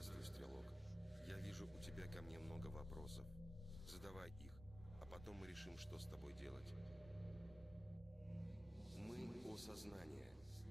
Здравствуй, Стрелок. Я вижу, у тебя ко мне много вопросов. Задавай их, а потом мы решим, что с тобой делать. Мы – осознание.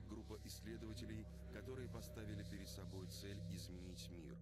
Группа исследователей, которые поставили перед собой цель изменить мир.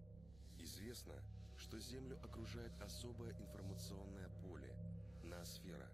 Известно, что Землю окружает особое информационное поле – ноосфера.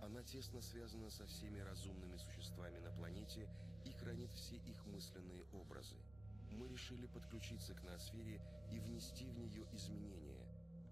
Она тесно связана со всеми разумными существами на планете и хранит все их мысленные образы. Мы решили подключиться к ноосфере и внести в нее изменения,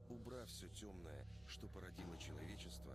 убрав все темное, что породило человечество,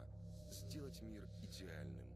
сделать мир идеальным.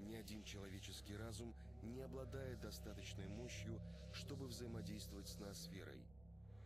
Ни один человеческий разум не обладает достаточной мощью, чтобы взаимодействовать с ноосферой.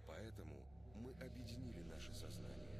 Поэтому мы объединили наше сознание.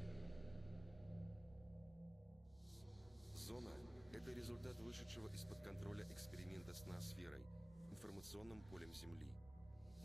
Зона – это результат вышедшего из-под контроля эксперимента с ноосферой, информационным полем Земли.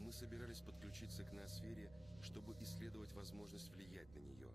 Мы собирались подключиться к ноосфере, чтобы исследовать возможность влиять на нее.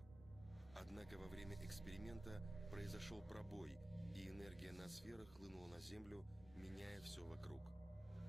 Однако во время эксперимента произошел пробой, и энергия ноосферы хлынула на Землю, меняя все вокруг.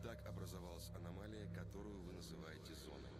Так образовалась аномалия, которую вы называете зоной.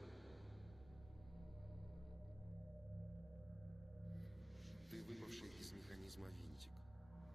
Ты выпавший из механизма винтик.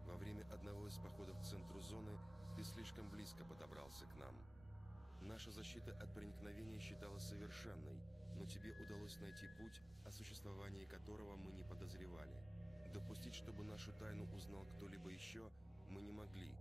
Во время одного из походов к центру зоны ты слишком близко подобрался к нам. Наша защита от проникновения считалась совершенной, но тебе удалось найти путь, о существовании которого мы не подозревали. Допустить, чтобы нашу тайну узнал кто-либо еще, мы не могли.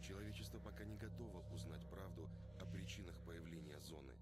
Человечество пока не готово узнать правду о причинах появления зоны.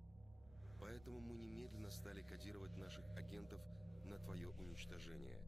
Поэтому мы немедленно стали кодировать наших агентов на твое уничтожение.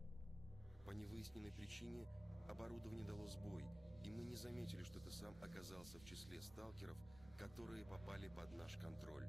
По невыясненной причине оборудование дало сбой, и мы не заметили, что ты сам оказался в числе сталкеров, которые попали под наш контроль.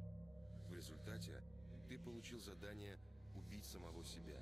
В результате ты получил задание убить самого себя.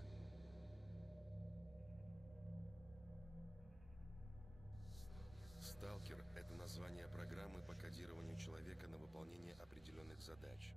Сталкер – это название программы по кодированию человека на выполнение определенных задач.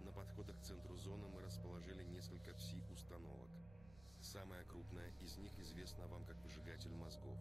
На подходах к центру зоны мы расположили несколько пси-установок. Самая крупная из них известна вам как выжигатель мозгов.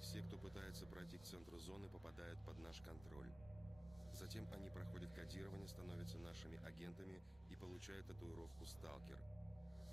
Все, кто пытается пройти к центру зоны, попадают под наш контроль. Затем они проходят кодирование, становятся нашими агентами и получают татуировку «Сталкер».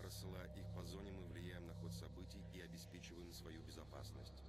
Рассылая их по зоне, мы влияем на ход событий и обеспечиваем свою безопасность.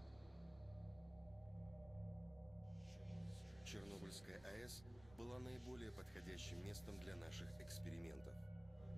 Чернобыльская АЭС была наиболее подходящим местом для наших экспериментов.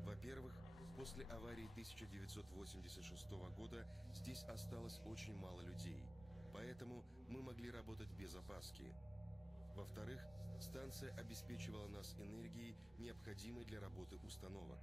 Во-первых, после аварии 1986 года здесь осталось очень мало людей, поэтому мы могли работать без опаски. Во-вторых, станция обеспечивала нас энергией, необходимой для работы установок.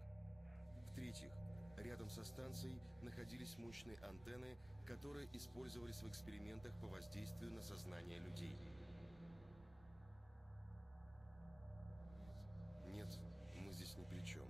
В-третьих, рядом со станцией находились мощные антенны, которые использовались в экспериментах по воздействию на сознание людей. Нет, мы здесь ни при чем.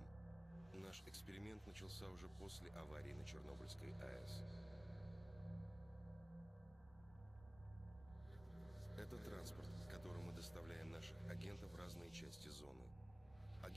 Наш эксперимент начался уже после аварии на Чернобыльской АЭС.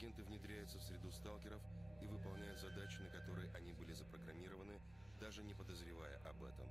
Агенты внедряются в среду сталкеров и выполняют задачи, на которые они были запрограммированы, даже не подозревая об этом.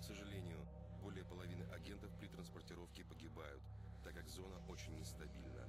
К сожалению, более половины агентов при транспортировке погибают, так как зона очень нестабильна.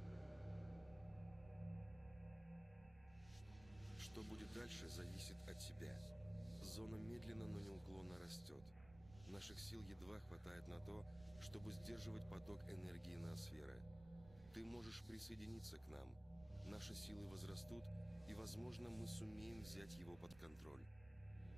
Что будет дальше, зависит от тебя. Зона медленно, но неуклонно растет. Наших сил едва хватает на то, чтобы сдерживать поток энергии на сферы. Ты можешь присоединиться к нам. Наши силы возрастут, и, возможно, мы сумеем взять его под контроль.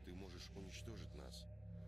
Ты можешь уничтожить нас.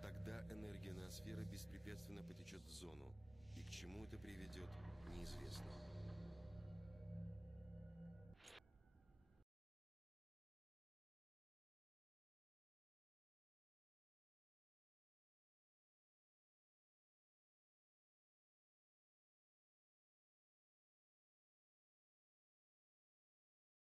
Тогда энергия ноосферы беспрепятственно потечет в зону, и к чему это приведет, неизвестно.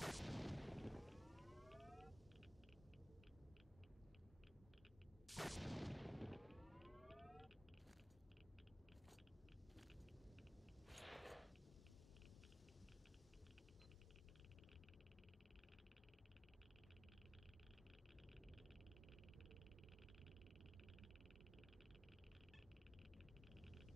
you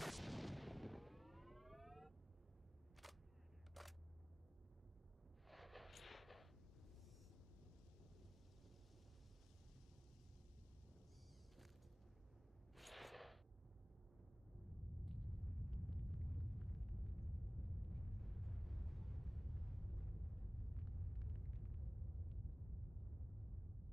you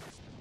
you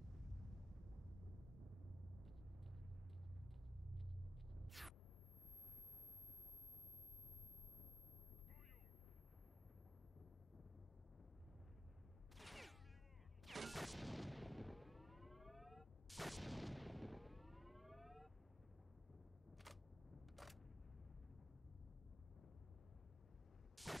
Thank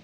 you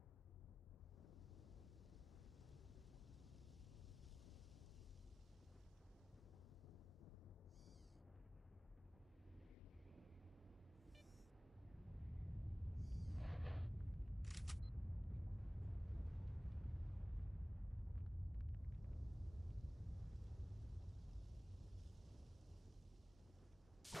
you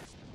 system.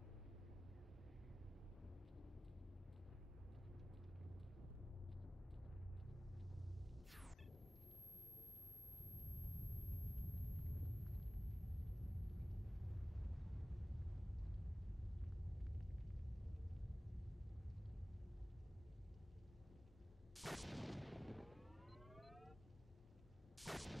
you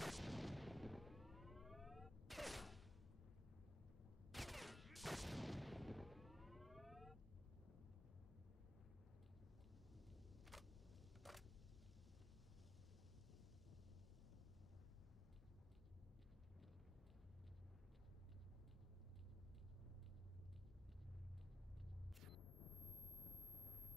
you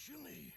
Меченый?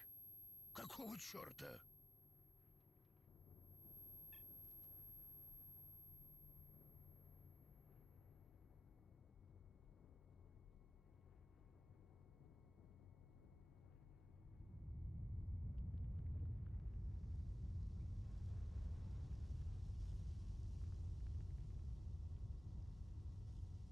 Какого черта?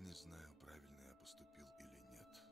Не знаю, правильно я поступил или нет.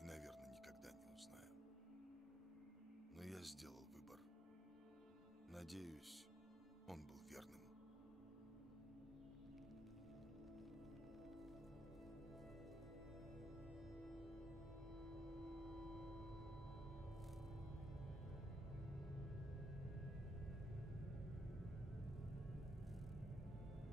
И, наверное, никогда не узнаю. Но я сделал выбор. Надеюсь,